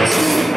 Yes.